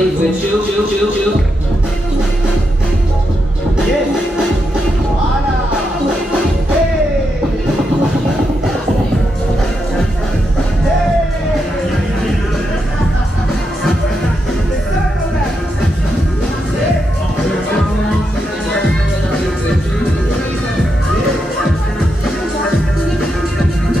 Something's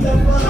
the fun.